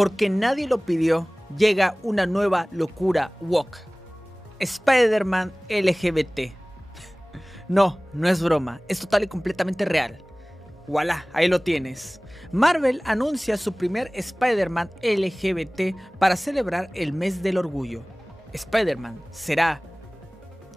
porque nadie lo pidió, llega una nueva locura walk. Spider-Man LGBT. No, no es broma, es total y completamente real. Voilà, ahí lo tienes. Marvel anuncia su primer Spider-Man LGBT para celebrar el mes del orgullo. Spider-Man será...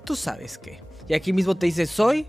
Tú sabes qué. Y aquí mismo te dice, soy...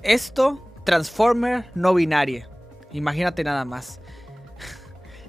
Esto, Transformer no binaria. Imagínate nada más.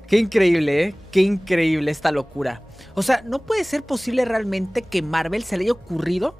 Qué increíble, ¿eh? Qué increíble esta locura. O sea, no puede ser posible realmente que Marvel se le haya ocurrido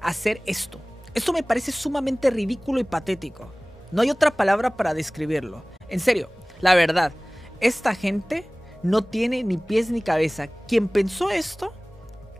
hacer esto. Esto me parece sumamente ridículo y patético. No hay otra palabra para describirlo. En serio, la verdad, esta gente no tiene ni pies ni cabeza. Quien pensó esto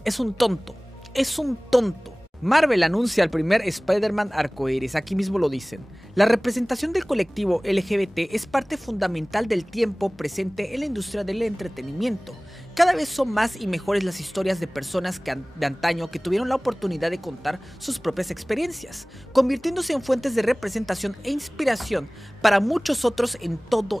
es un tonto. Es un tonto. Marvel anuncia el primer Spider-Man arcoíris, aquí mismo lo dicen. La representación del colectivo LGBT es parte fundamental del tiempo presente en la industria del entretenimiento. Cada vez son más y mejores las historias de personas que de antaño que tuvieron la oportunidad de contar sus propias experiencias, convirtiéndose en fuentes de representación e inspiración para muchos otros en todo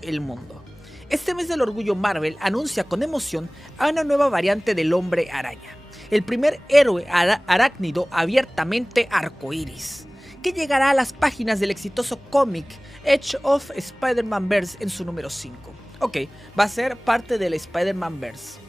el mundo. Este mes del orgullo Marvel anuncia con emoción a una nueva variante del hombre araña el primer héroe arácnido abiertamente arcoíris, que llegará a las páginas del exitoso cómic Edge of Spider-Man Verse en su número 5. Ok, va a ser parte del Spider-Man Verse.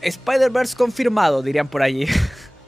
Spider-Verse confirmado, dirían por allí.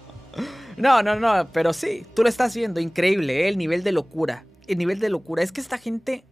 no, no, no, pero sí, tú lo estás viendo, increíble, ¿eh? el nivel de locura. El nivel de locura. Es que esta gente,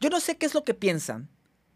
yo no sé qué es lo que piensan.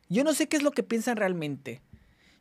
Yo no sé qué es lo que piensan realmente.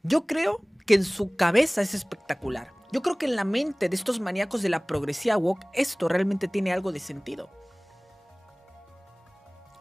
Yo creo que en su cabeza es espectacular. Yo creo que en la mente de estos maníacos de la progresía woke esto realmente tiene algo de sentido.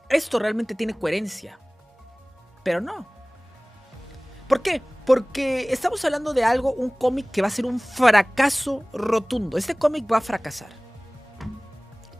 Esto realmente tiene coherencia. Pero no. ¿Por qué? Porque estamos hablando de algo, un cómic que va a ser un fracaso rotundo. Este cómic va a fracasar.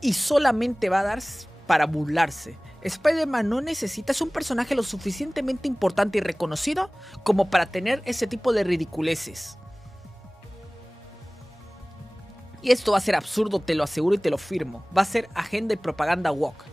Y solamente va a dar para burlarse. Spider-Man no necesita, es un personaje lo suficientemente importante y reconocido como para tener ese tipo de ridiculeces. Y esto va a ser absurdo, te lo aseguro y te lo firmo. Va a ser agenda y propaganda walk.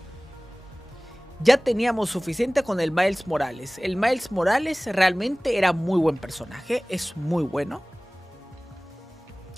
Ya teníamos suficiente con el Miles Morales. El Miles Morales realmente era muy buen personaje, es muy bueno.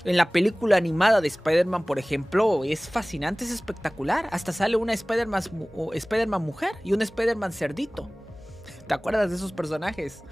En la película animada de Spider-Man, por ejemplo, es fascinante, es espectacular. Hasta sale una Spider-Man Spider mujer y un Spider-Man cerdito. ¿Te acuerdas de esos personajes?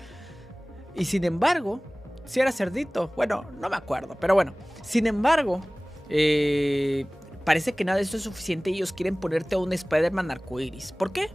Y sin embargo, si era cerdito, bueno, no me acuerdo, pero bueno, sin embargo, eh, parece que nada de esto es suficiente y ellos quieren ponerte a un Spider-Man arcoiris. ¿Por qué?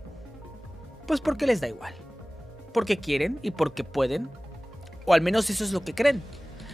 Pues porque les da igual. Porque quieren y porque pueden. O al menos eso es lo que creen.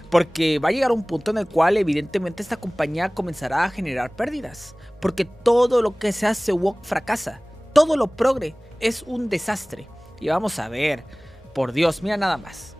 Porque va a llegar un punto en el cual evidentemente esta compañía comenzará a generar pérdidas. Porque todo lo que se hace woke fracasa. Todo lo progre es un desastre. Y vamos a ver, por Dios, mira nada más.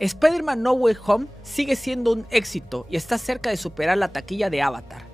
Spider-Man No Way Home sigue siendo un éxito y está cerca de superar la taquilla de Avatar.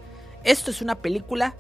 Esto es una película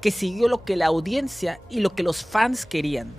que siguió lo que la audiencia y lo que los fans querían,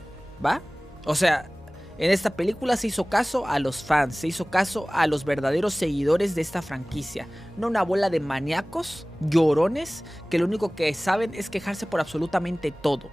¿va? O sea, en esta película se hizo caso a los fans, se hizo caso a los verdaderos seguidores de esta franquicia, no una bola de maníacos, llorones, que lo único que saben es quejarse por absolutamente todo.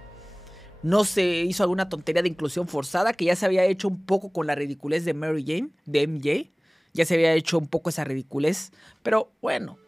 No se hizo alguna tontería de inclusión forzada que ya se había hecho un poco con la ridiculez de Mary Jane, de MJ. Ya se había hecho un poco esa ridiculez, pero bueno,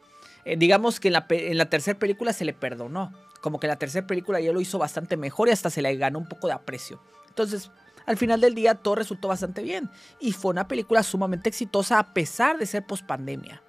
eh, digamos que en la, en la tercera película se le perdonó. Como que la tercera película ya lo hizo bastante mejor y hasta se le ganó un poco de aprecio. Entonces, al final del día todo resultó bastante bien y fue una película sumamente exitosa a pesar de ser post pandemia.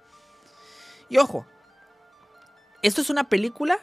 Y ojo, esto es una película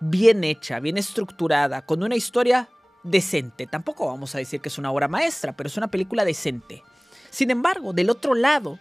bien hecha, bien estructurada, con una historia decente. Tampoco vamos a decir que es una obra maestra, pero es una película decente. Sin embargo, del otro lado,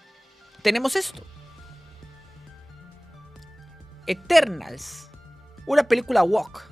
tenemos esto. Eternals, una película walk.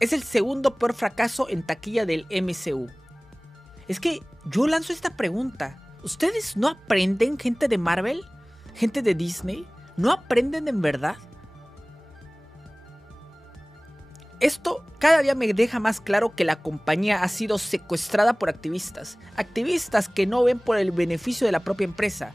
Es el segundo peor fracaso en taquilla del MCU. Es que yo lanzo esta pregunta. ¿Ustedes no aprenden, gente de Marvel? ¿Gente de Disney? ¿No aprenden en verdad? Esto cada día me deja más claro que la compañía ha sido secuestrada por activistas. Activistas que no ven por el beneficio de la propia empresa,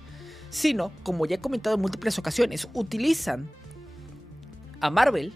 sino, como ya he comentado en múltiples ocasiones, utilizan a Marvel,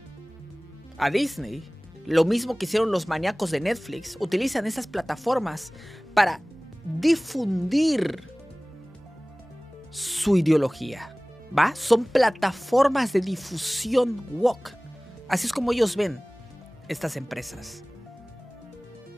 a Disney, lo mismo que hicieron los maníacos de Netflix, utilizan esas plataformas para difundir su ideología. ¿Va? Son plataformas de difusión woke. Así es como ellos ven estas empresas.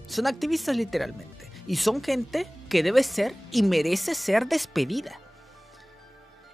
Son activistas literalmente. Y son gente que debe ser y merece ser despedida.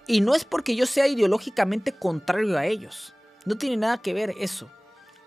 Y no es porque yo sea ideológicamente contrario a ellos. No tiene nada que ver eso.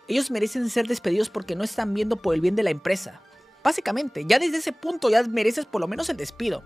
Ellos merecen ser despedidos porque no están viendo por el bien de la empresa. Básicamente, ya desde ese punto ya mereces por lo menos el despido.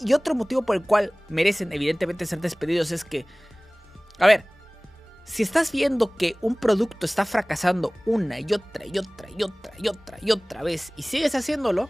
Y otro motivo por el cual merecen evidentemente ser despedidos es que, a ver, si estás viendo que un producto está fracasando una y otra y otra y otra y otra y otra vez y sigues haciéndolo,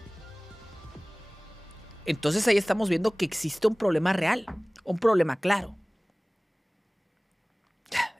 entonces ahí estamos viendo que existe un problema real, un problema claro.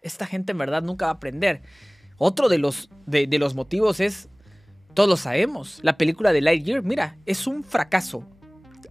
Esta gente en verdad nunca va a aprender. Otro de los, de, los motivos es, todos lo sabemos, la película de Lightyear, mira, es un fracaso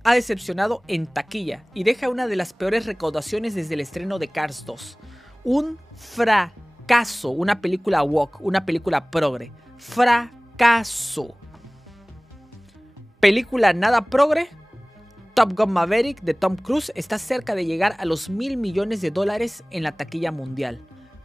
ha decepcionado en taquilla y deja una de las peores recaudaciones desde el estreno de Cars 2. Un fracaso, una película walk, una película progre. Fracaso. Película nada progre. Top Gun Maverick de Tom Cruise está cerca de llegar a los mil millones de dólares en la taquilla mundial.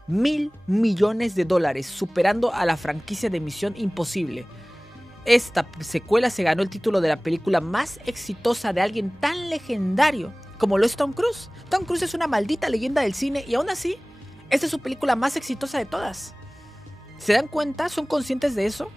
Mil millones de dólares, superando a la franquicia de Misión Imposible, esta secuela se ganó el título de la película más exitosa de alguien tan legendario como lo es Tom Cruise. Tom Cruise es una maldita leyenda del cine y aún así, esta es su película más exitosa de todas. ¿Se dan cuenta? ¿Son conscientes de eso?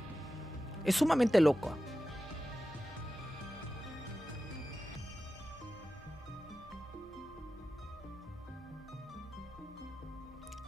Es sumamente loco.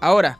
Ahora,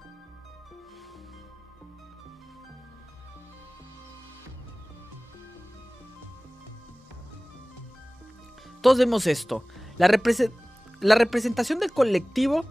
Todos vemos esto. La, representación del colectivo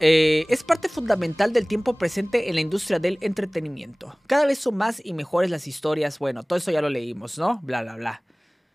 eh, es parte fundamental del tiempo presente en la industria del entretenimiento. Cada vez son más y mejores las historias. Bueno, todo eso ya lo leímos, ¿no? Bla, bla, bla.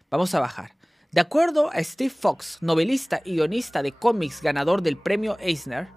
Vamos a bajar. De acuerdo a Steve Fox, novelista y guionista de cómics ganador del premio Eisner,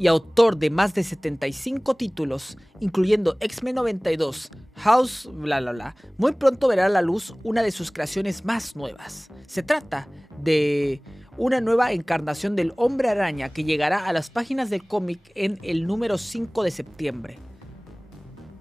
y autor de más de 75 títulos, incluyendo X-Men 92, House, bla bla bla, muy pronto verá a la luz una de sus creaciones más nuevas. Se trata de una nueva encarnación del hombre araña que llegará a las páginas del cómic en el número 5 de septiembre.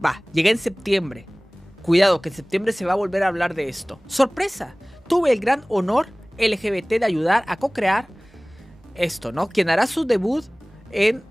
Va, llega en septiembre. Cuidado, que en septiembre se va a volver a hablar de esto. ¡Sorpresa! Tuve el gran honor LGBT de ayudar a co-crear esto, ¿no? Quien hará su debut en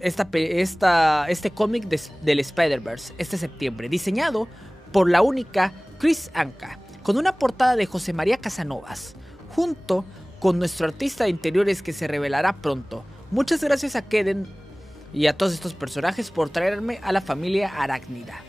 esta, este cómic del Spider-Verse este septiembre, diseñado por la única Chris Anka, con una portada de José María Casanovas, junto con nuestro artista de interiores que se revelará pronto. Muchas gracias a Keden y a todos estos personajes por traerme a la familia arácnida.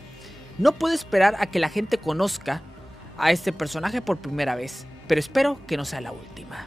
No puedo esperar a que la gente conozca a este personaje por primera vez, pero espero que no sea la última.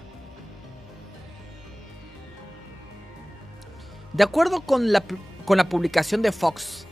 De acuerdo con la, con la publicación de Fox,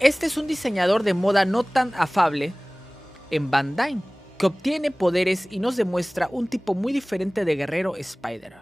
este es un diseñador de moda no tan afable en Bandai, que obtiene poderes y nos demuestra un tipo muy diferente de guerrero Spider.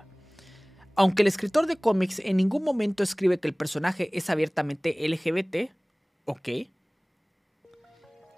Aunque el escritor de cómics en ningún momento escribe que el personaje es abiertamente LGBT, ok,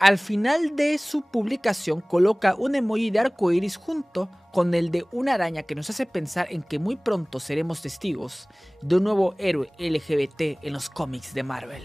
al final de su publicación coloca un emoji de arco iris junto con el de una araña que nos hace pensar en que muy pronto seremos testigos de un nuevo héroe LGBT en los cómics de Marvel.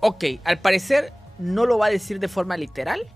Ok, al parecer no lo va a decir de forma literal,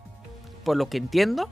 por lo que entiendo.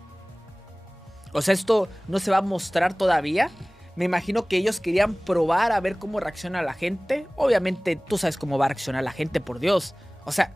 O sea, esto no se va a mostrar todavía. Me imagino que ellos querían probar a ver cómo reacciona la gente. Obviamente tú sabes cómo va a reaccionar la gente, por Dios. O sea,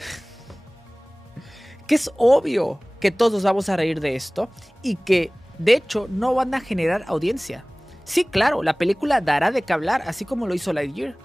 que es obvio que todos vamos a reír de esto y que de hecho no van a generar audiencia. Sí, claro, la película dará de qué hablar, así como lo hizo Lightyear.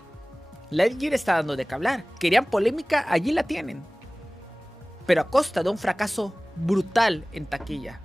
Lightyear está dando de qué hablar. Querían polémica, allí la tienen. Pero a costa de un fracaso brutal en taquilla.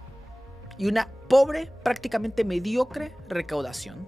Y una pobre, prácticamente mediocre recaudación.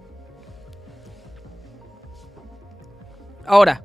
Ahora,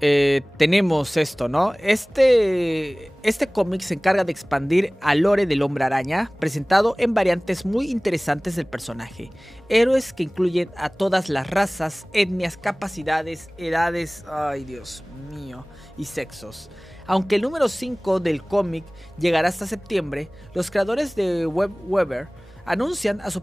eh, tenemos esto, ¿no? Este, este cómic se encarga de expandir al lore del hombre araña, presentado en variantes muy interesantes del personaje. Héroes que incluyen a todas las razas, etnias, capacidades, edades, ay Dios mío, y sexos. Aunque el número 5 del cómic llegará hasta septiembre, los creadores de Web Weber anuncian a su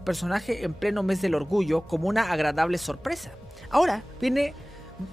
personaje en pleno mes del orgullo como una agradable sorpresa. Ahora viene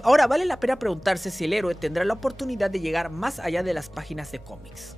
Ahora vale la pena preguntarse si el héroe tendrá la oportunidad de llegar más allá de las páginas de cómics.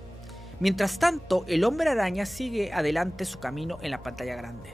Mientras tanto, el hombre araña sigue adelante su camino en la pantalla grande.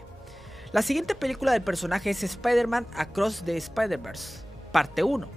La siguiente película del personaje es Spider-Man Across the Spider-Verse, parte 1.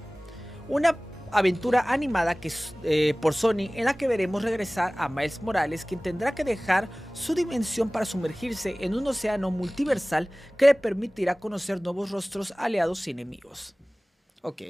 Una aventura animada que, eh, por Sony en la que veremos regresar a Miles Morales, quien tendrá que dejar su dimensión para sumergirse en un océano multiversal que le permitirá conocer nuevos rostros, aliados y enemigos. Ok.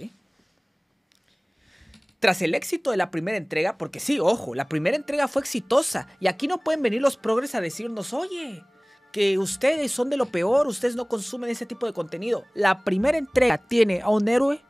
Tras el éxito de la primera entrega, porque sí, ojo, la primera entrega fue exitosa y aquí no pueden venir los progres a decirnos, oye, que ustedes son de lo peor, ustedes no consumen ese tipo de contenido. La primera entrega tiene a un héroe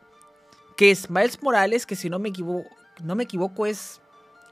que es Miles Morales, que si no me equivoco, no me equivoco es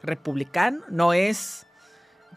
republicano, no es,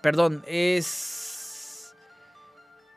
perdón, es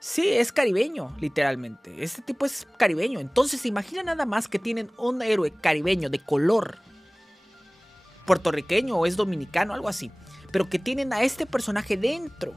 Sí, es caribeño, literalmente. Este tipo es caribeño. Entonces, imagina nada más que tienen un héroe caribeño de color puertorriqueño o es dominicano, algo así. Pero que tienen a este personaje dentro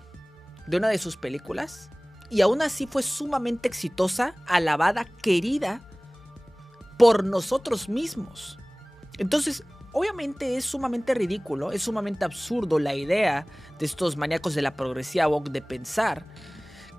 de una de sus películas. Y aún así fue sumamente exitosa, alabada, querida por nosotros mismos. Entonces, obviamente es sumamente ridículo, es sumamente absurdo la idea de estos maníacos de la progresiva de pensar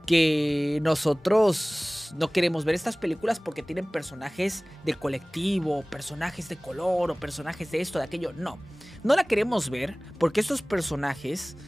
que nosotros no queremos ver estas películas porque tienen personajes de colectivo, personajes de color o personajes de esto, de aquello. No, no la queremos ver porque estos personajes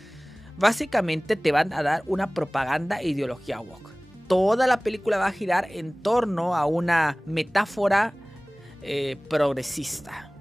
básicamente te van a dar una propaganda e ideología woke. Toda la película va a girar en torno a una metáfora eh, progresista.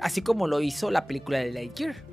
Así como lo hizo la película de Lightyear.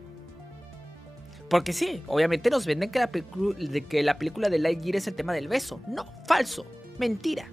Porque sí, obviamente nos venden que la, que la película de Lightyear es el tema del beso. No, falso, mentira.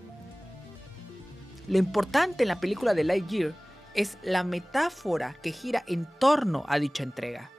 Lo importante en la película de Lightyear es la metáfora que gira en torno a dicha entrega.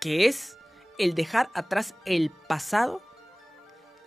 Que es el dejar atrás el pasado,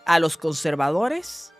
a los conservadores,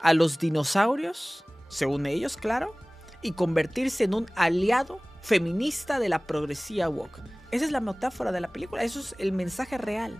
a los dinosaurios, según ellos, claro, y convertirse en un aliado feminista de la progresía woke. Esa es la metáfora de la película, eso es el mensaje real.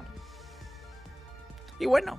Y bueno,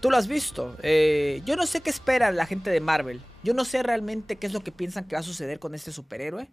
tú lo has visto. Eh, yo no sé qué espera la gente de Marvel. Yo no sé realmente qué es lo que piensan que va a suceder con este superhéroe.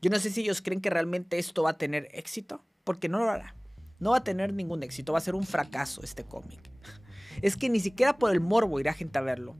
Yo no sé si ellos creen que realmente esto va a tener éxito, porque no lo hará. No va a tener ningún éxito, va a ser un fracaso este cómic. Es que ni siquiera por el morbo irá gente a verlo.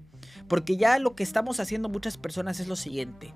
Porque ya lo que estamos haciendo muchas personas es lo siguiente.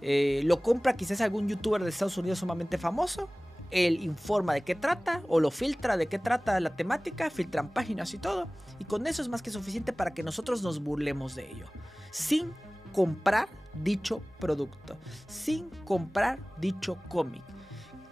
Eh, lo compra quizás algún youtuber de Estados Unidos sumamente famoso. Él informa de qué trata o lo filtra de qué trata la temática, filtran páginas y todo. Y con eso es más que suficiente para que nosotros nos burlemos de ello. Sin comprar dicho producto. Sin comprar dicho cómic.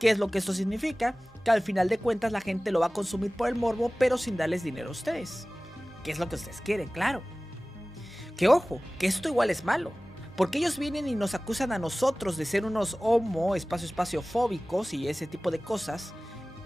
¿Qué es lo que esto significa? Que al final de cuentas la gente lo va a consumir por el morbo, pero sin darles dinero a ustedes. ¿Qué es lo que ustedes quieren? Claro. Que ojo, que esto igual es malo. Porque ellos vienen y nos acusan a nosotros de ser unos homo, espacio, espacio fóbicos y ese tipo de cosas.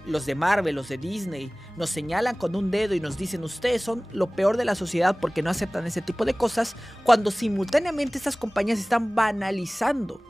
Los de Marvel, los de Disney, nos señalan con un dedo y nos dicen ustedes son lo peor de la sociedad porque no aceptan ese tipo de cosas, cuando simultáneamente estas compañías están banalizando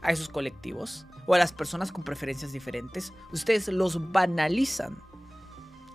a esos colectivos o a las personas con preferencias diferentes. Ustedes los banalizan.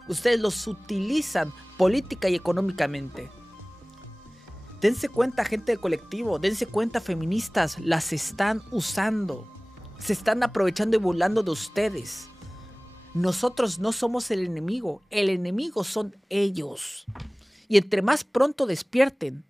Ustedes los utilizan política y económicamente. Dense cuenta, gente del colectivo, dense cuenta, feministas, las están usando. Se están aprovechando y burlando de ustedes. Nosotros no somos el enemigo, el enemigo son ellos. Y entre más pronto despierten,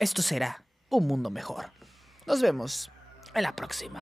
esto será un mundo mejor. Nos vemos en la próxima.